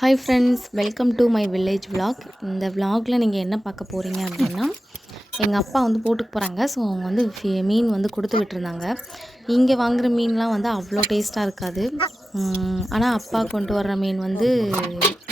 Hi friends welcome to my village vlog இந்த விலாகில் நீங்கள் என்ன பார்க்க போகிறீங்க அப்படின்னா எங்கள் அப்பா வந்து போட்டுக்கு போகிறாங்க ஸோ அவங்க வந்து மீன் வந்து கொடுத்து விட்டுருந்தாங்க. இங்கே வாங்குகிற மீன்லாம் வந்து அவ்வளோ டேஸ்ட்டாக இருக்காது. ஆனால் அப்பா கொண்டு வர்ற மீன் வந்து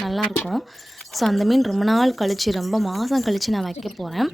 நல்லாயிருக்கும் ஸோ அந்த மீன் ரொம்ப நாள் கழிச்சு ரொம்ப மாதம் கழித்து நான் வைக்க போகிறேன்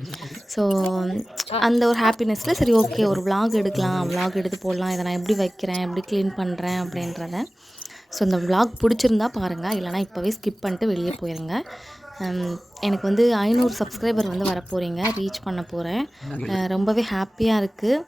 ஸோ அந்த ஒரு ஹாப்பினஸில் சரி ஓகே ஒரு விலாக் எடுக்கலாம். விலாக் எடுத்து போடலாம். இதை நான் எப்படி வைக்கிறேன்? எப்படி க்ளீன் பண்ணுறேன் அப்படின்றத. ஸோ இந்த vlog பிடிச்சிருந்தா பாருங்கள் இல்லைனா இப்போவே ஸ்கிப் பண்ணிட்டு வெளியே போயிருங்க. எனக்கு வந்து ஐநூறு சப்ஸ்கிரைபர் வந்து வரப்போகிறீங்க ரீச் பண்ண போகிறேன் ரொம்பவே ஹாப்பியாக இருக்குது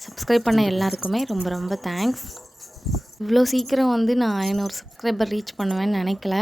சப்ஸ்கிரைப் பண்ண எல்லாருக்குமே ரொம்ப ரொம்ப தேங்க்ஸ் இவ்வளோ சீக்கிரம் வந்து நான் ஐநூறு சப்ஸ்கிரைபர் ரீச் பண்ணுவேன்னு நினைக்கல.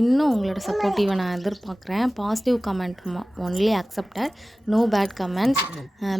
இன்னும் உங்களோட சப்போர்ட்டிவை நான் எதிர்பார்க்குறேன். Positive comment only accepted no bad comments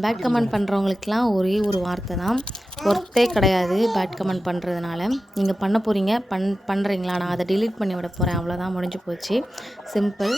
bad comment பண்ணுறவங்களுக்குலாம் ஒரே ஒரு வார்த்தை தான். ஒர்த்தே கிடையாது பேட் கமெண்ட் பண்ணுறதுனால நீங்கள் பண்ண போகிறீங்க பண் பண்ணுறீங்களா நான் அதை டிலீட் பண்ணி விட போகிறேன் அவ்வளோதான் முடிஞ்சு போச்சு. சிம்பிள்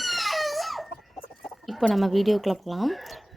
இப்போ நம்ம வீடியோக்குள்ளே போகலாம்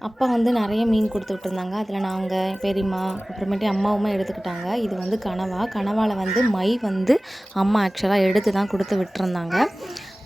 அப்பா வந்து நிறைய மீன் கொடுத்து விட்டுருந்தாங்க. அதில் நாங்கள் பெரியம்மா அப்புறமேட்டு அம்மாவுமே எடுத்துக்கிட்டாங்க. இது வந்து கனவா. கனவாவில் வந்து மை வந்து அம்மா ஆக்சுவலாக எடுத்து தான் கொடுத்து விட்டுருந்தாங்க.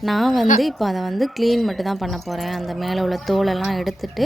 நான் வந்து இப்போ அதை வந்து க்ளீன் மட்டும் தான் பண்ண போகிறேன் அந்த மேலே உள்ள தோலெல்லாம் எடுத்துட்டு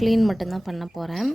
க்ளீன் மட்டும்தான் பண்ண போகிறேன்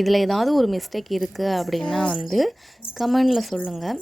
இதில் ஏதாவது ஒரு மிஸ்டேக் இருக்குது அப்படின்னா வந்து கமெண்டில் சொல்லுங்கள்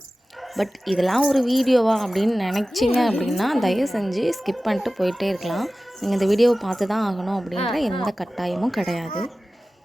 பட் இதெல்லாம் ஒரு வீடியோவா அப்படின்னு நினச்சிங்க அப்படின்னா தயவு செஞ்சு ஸ்கிப் பண்ணிட்டு போயிட்டே இருக்கலாம். நீங்கள் இந்த வீடியோவை பார்த்து தான் ஆகணும் அப்படின்ற எந்த கட்டாயமும் கிடையாது.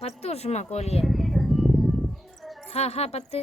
பத்து வருஷமா கோழிய? ஹா ஹா பத்து.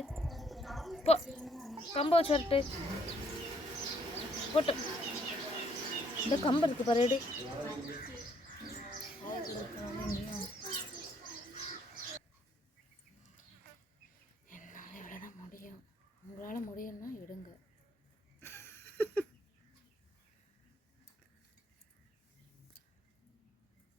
போ கம்ப வச்சு போட்டு. இந்த கம்பு இருக்கு பாரு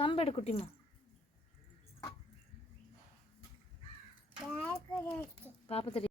கம்பெடு குட்டிமா பாப்பா தெரியும்.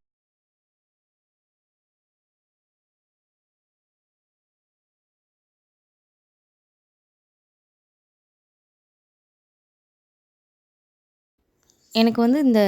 எனக்கு வந்து இந்த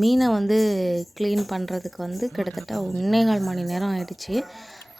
மீனை வந்து க்ளீன் பண்ணுறதுக்கு வந்து கிட்டத்தட்ட ஒன்றே கால் மணி நேரம் ஆயிடுச்சு.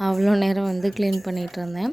அவ்வளோ நேரம் வந்து க்ளீன் பண்ணிகிட்டு இருந்தேன்.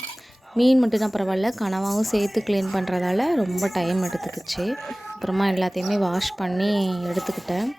மீன் மட்டும் தான் பரவாயில்ல கனவாகவும் சேர்த்து க்ளீன் பண்ணுறதால ரொம்ப டைம் எடுத்துக்கிச்சு அப்புறமா எல்லாத்தையுமே வாஷ் பண்ணி எடுத்துக்கிட்டேன்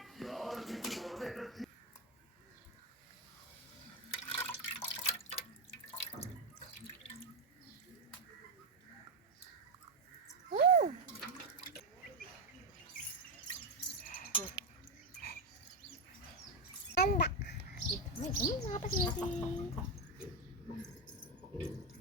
ஆரம்பி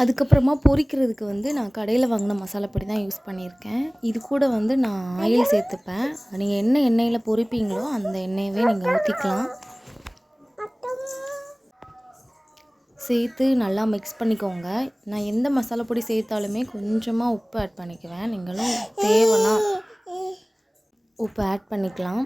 அதுக்கப்புறமா பொரிக்கிறதுக்கு வந்து நான் கடையில் வாங்கின மசாலா பொடி தான் யூஸ் பண்ணியிருக்கேன். இது கூட வந்து நான் ஆயில் சேர்த்துப்பேன். நீங்கள் என்ன எண்ணெயில் பொரிப்பீங்களோ அந்த எண்ணெயவே நீங்கள் ஊற்றிக்கலாம் சேர்த்து நல்லா மிக்ஸ் பண்ணிக்கோங்க. நான் எந்த மசாலா பொடி சேர்த்தாலுமே கொஞ்சமாக உப்பு ஆட் பண்ணிக்குவேன். நீங்களும் தேவைன்னா உப்பு ஆட் பண்ணிக்கலாம்.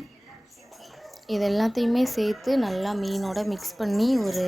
இது எல்லாத்தையுமே சேர்த்து நல்லா மீனோட மிக்ஸ் பண்ணி ஒரு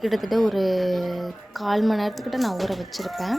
கிட்டத்தட்ட ஒரு கால் மணி நேரத்துக்கிட்ட நான் ஊற வச்சுருப்பேன்.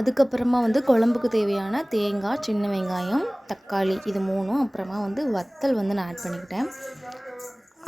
அதுக்கப்புறமா வந்து குழம்புக்கு தேவையான தேங்காய் சின்ன வெங்காயம் தக்காளி இது மூணும் அப்புறமா வந்து வத்தல் வந்து நான் ஆட் பண்ணிக்கிட்டேன்.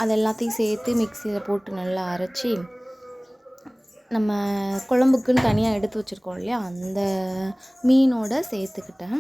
அது எல்லாத்தையும் சேர்த்து மிக்சியில் போட்டு நல்லா அரைச்சி நம்ம குழம்புக்குன்னு தனியாக எடுத்து வச்சுருக்கோம் இல்லையா அந்த மீனோட சேர்த்துக்கிட்டேன்.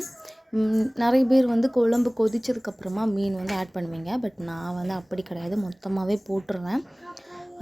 நிறைய பேர் வந்து குழம்பு கொதிச்சதுக்கப்புறமா மீன் வந்து ஆட் பண்ணுவீங்க. பட் நான் வந்து அப்படி கிடையாது. மொத்தமாகவே போட்டுருவேன்.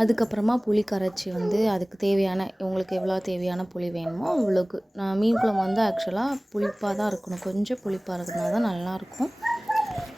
அதுக்கப்புறமா புளி கரைச்சி வந்து அதுக்கு தேவையான உங்களுக்கு எவ்வளோ தேவையான புளி வேணுமோ அவ்வளோக்கு. நான் மீன் குழம்பு வந்து ஆக்சுவலாக புளிப்பாக தான் இருக்கணும். கொஞ்சம் புளிப்பாக இருந்தால் தான் நல்லாயிருக்கும்.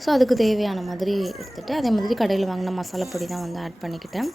ஸோ அதுக்கு தேவையான மாதிரி எடுத்துகிட்டு அதே மாதிரி கடையில் வாங்கின மசாலா பொடி தான் வந்து ஆட் பண்ணிக்கிட்டேன்.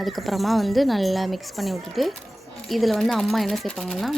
அதுக்கப்புறமா வந்து நல்லா மிக்ஸ் பண்ணி விட்டுட்டு இதில் வந்து அம்மா என்ன சேர்ப்பாங்கன்னா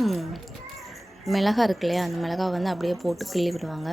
மிளகா இருக்கு இல்லையா அந்த மிளகாவை வந்து அப்படியே போட்டு கிள்ளி விடுவாங்க.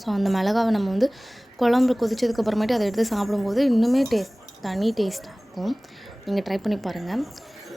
ஸோ அந்த மிளகாவை நம்ம வந்து குழம்பு கொதிச்சதுக்கப்புறமேட்டு அதை எடுத்து சாப்பிடும்போது இன்னுமே டேஸ்ட் தனி டேஸ்ட்டாக இருக்கும். நீங்கள் ட்ரை பண்ணி பாருங்கள்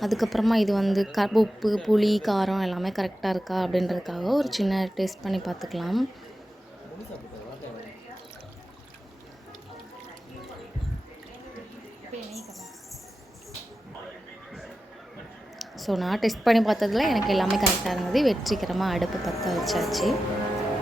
அதுக்கப்புறமா இது வந்து க உப்பு புளி காரம் எல்லாமே கரெக்டாக இருக்கா அப்படின்றதுக்காக ஒரு சின்ன டேஸ்ட் பண்ணி பார்த்துக்கலாம். ஸோ நான் டெஸ்ட் பண்ணி பார்த்ததுல எனக்கு எல்லாமே கரெக்டாக இருந்தது. வெற்றிகரமாக அடுப்பு பற்ற வச்சாச்சு.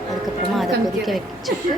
அதுக்கப்புறமா அதை கொதிக்க வச்சுட்டு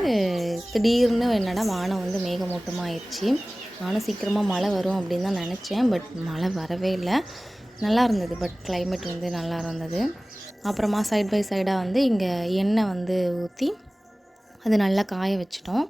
திடீர்னு என்னடா வானம் வந்து மேகமூட்டமாக ஆயிடுச்சு நானும் சீக்கிரமாக மழை வரும் அப்படின்னு தான் நினச்சேன். பட் மழை வரவே இல்லை. நல்லா இருந்தது. பட் climate வந்து நல்லா இருந்தது. அப்புறமா சைட் பை சைடாக வந்து இங்கே எண்ணெய் வந்து ஊற்றி அது நல்லா காய வச்சிட்டோம்.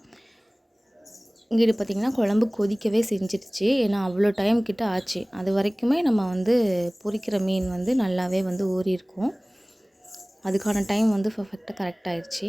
இங்கிட்டு பார்த்திங்கன்னா குழம்பு கொதிக்கவே செஞ்சிடுச்சு ஏன்னா அவ்வளோ டைம் கிட்ட ஆச்சு. அது வரைக்குமே நம்ம வந்து பொரிக்கிற மீன் வந்து நல்லாவே வந்து ஊறி இருக்கும். அதுக்கான டைம் வந்து பர்ஃபெக்டாக கரெக்ட் ஆயிடுச்சு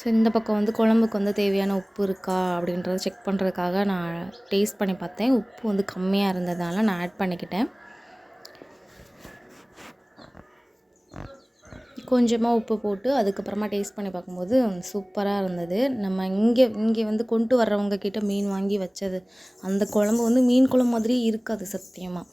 ஸோ இந்த பக்கம் வந்து குழம்புக்கு வந்து தேவையான உப்பு இருக்கா அப்படின்றத செக் பண்ணுறதுக்காக நான் டேஸ்ட் பண்ணி பார்த்தேன். உப்பு வந்து கம்மியாக இருந்ததால நான் ஆட் பண்ணிக்கிட்டேன். கொஞ்சமாக உப்பு போட்டு அதுக்கப்புறமா டேஸ்ட் பண்ணி பார்க்கும்போது சூப்பராக இருந்தது. நம்ம இங்கே இங்கே வந்து கொண்டு வர்றவங்க கிட்ட மீன் வாங்கி வச்சது. அந்த குழம்பு வந்து மீன் குழம்பு மாதிரி இருக்காது சத்தியமாக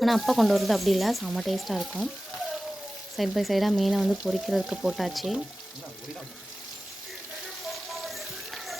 ஆனால் அப்பா கொண்டு வரது அப்படி இல்லை. செம்ம டேஸ்ட்டாக இருக்கும். சைட் பை சைடாக மீனை வந்து பொரிக்கிறதுக்கு போட்டாச்சு.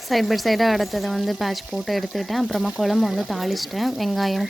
சைட் பை சைடாக அடுத்ததை வந்து பேட்ச் போட்டு எடுத்துக்கிட்டேன். அப்புறமா குழம்பு வந்து தாளிச்சிட்டேன். வெங்காயம்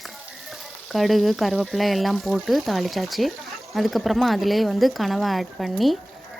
கடுகு கருவேப்பிலை எல்லாம் போட்டு தாளிச்சாச்சு. அதுக்கப்புறமா அதிலே வந்து கனவா ஆட் பண்ணி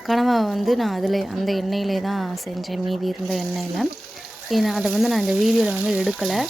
கனவா வந்து நான் அதில் அந்த எண்ணெயிலே தான் செஞ்சேன் மீதி இருந்த எண்ணெயில். ஏன்னா அதை வந்து நான் இந்த வீடியோவில் வந்து எடுக்கலை.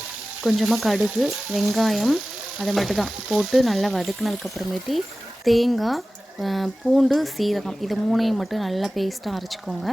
கொஞ்சமாக கடுகு வெங்காயம் அதை மட்டும் தான் போட்டு நல்லா வதக்கினதுக்கப்புறமேட்டி தேங்காய் பூண்டு சீரகம் இது மூணையும் மட்டும் நல்லா பேஸ்ட்டாக அரைச்சிக்கோங்க.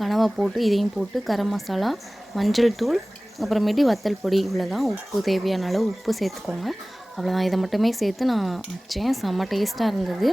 கனவா போட்டு இதையும் போட்டு கரம் மசாலா மஞ்சள் தூள் அப்புறமேட்டி வத்தல் பொடி இவ்வளோ தான் உப்பு தேவையான அளவு உப்பு சேர்த்துக்கோங்க. அவ்வளோதான் இதை மட்டுமே சேர்த்து நான் வச்சேன். செம்ம டேஸ்ட்டாக இருந்தது.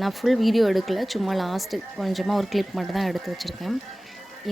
நான் ஃபுல் வீடியோ எடுக்கலை. சும்மா லாஸ்ட்டு கொஞ்சமாக ஒரு கிளிப் மட்டும் தான் எடுத்து வச்சுருக்கேன்.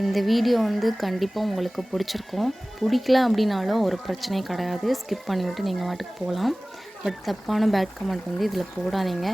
இந்த வீடியோ வந்து கண்டிப்பாக உங்களுக்கு பிடிச்சிருக்கும். பிடிக்கல அப்படின்னாலும் ஒரு பிரச்சனையும் கிடையாது. ஸ்கிப் பண்ணிவிட்டு நீங்கள் வாட்டுக்கு போகலாம் பட் தப்பான பேட் கமெண்ட் வந்து இதில் போடாதீங்க.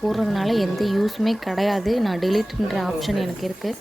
போடுறதுனால எந்த யூஸுமே கிடையாது. நான் டெலீட்ன்ற ஆப்ஷன் எனக்கு இருக்குது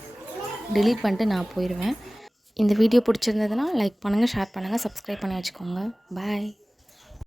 டெலீட் பண்ணிட்டு நான் போயிடுவேன் இந்த வீடியோ பிடிச்சிருந்ததுன்னா லைக் பண்ணுங்கள் ஷேர் பண்ணுங்கள் சப்ஸ்கிரைப் பண்ணி வச்சுக்கோங்க. பாய்